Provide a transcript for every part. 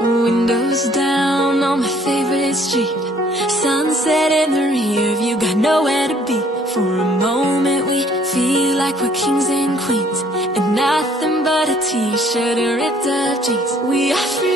Windows down on my favorite street. Sunset in the rear view, got nowhere to be. For a moment we feel like we're kings and queens. And nothing but a t-shirt and ripped up jeans. We are free,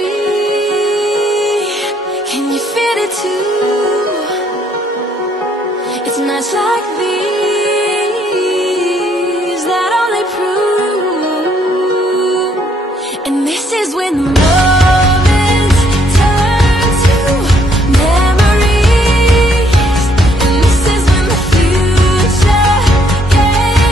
can you feel it too? It's nights like these that only prove. And this is when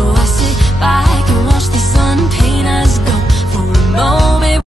So I sit back and watch this